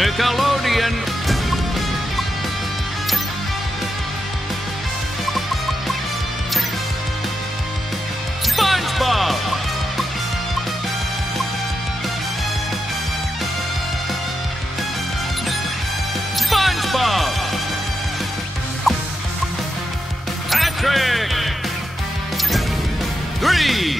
Nickelodeon.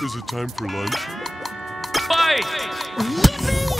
Is it time for lunch? Fight.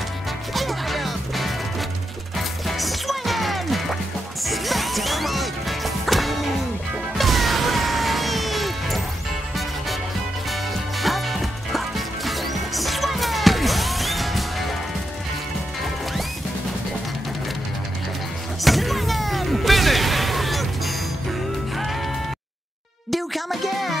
Come again!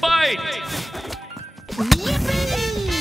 Fight! Yippee!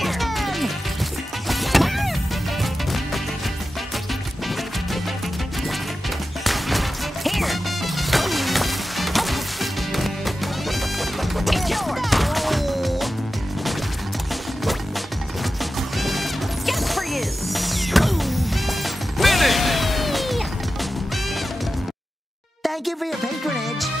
Thank you for your patronage.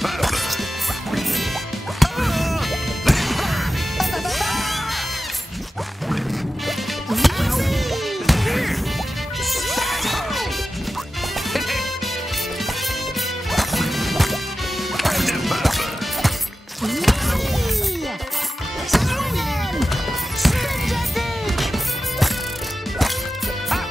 Time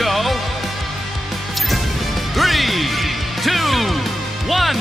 Go. three, two, one.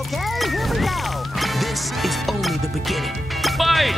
Okay, here we go. This is only the beginning. Fight!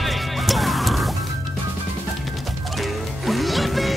Yippee!